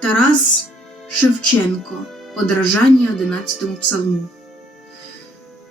Тарас Шевченко, подражання 11 псалму.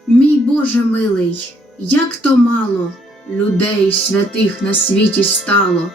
Мій Боже милий, як то мало людей святих на світі стало,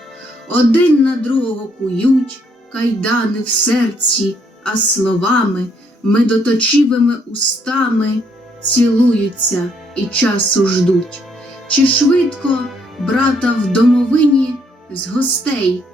один на другого кують, кайдани в серці, а словами, медоточивими устами цілуються і часу ждуть. Чи швидко брата в домовині з гостей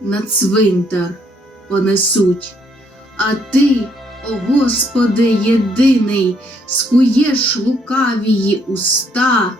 на цвинтар понесуть? А ти, о Господи, єдиний, скуєш лукавії уста,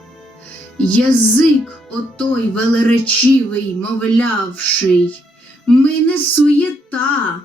язик отой велеречивий, мовлявший, ми не суєта,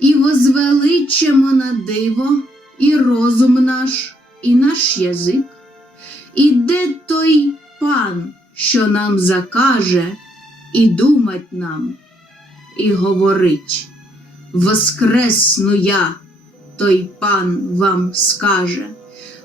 і возвеличимо на диво і розум наш, і наш язик. І де той пан, що нам закаже, і думать нам, і говорить, воскресну я, той пан вам скаже,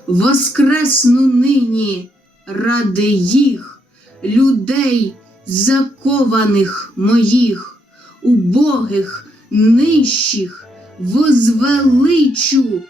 воскресну нині ради їх, людей, закованих моїх, убогих, нижчих, возвеличу.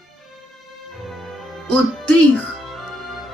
Отих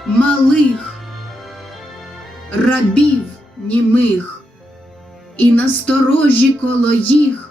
малих рабів німих, і насторожі коло їх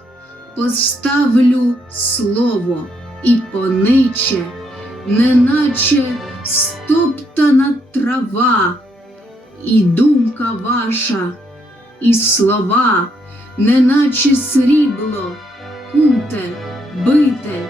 поставлю слово і пониче, неначе стоптана трава, і думка ваша, і слова, неначе срібло, куте, бите,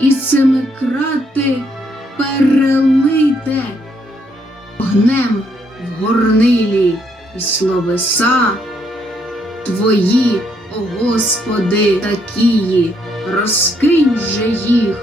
і семикрати перелите огнем в горнилі і словеса Твої, о Господи, такії, розкинь же їх,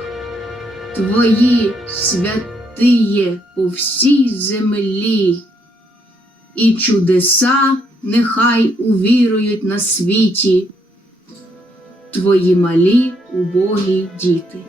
Твої святиє по всій землі, і чудеса нехай увірують на світі, Твої малі убогі діти.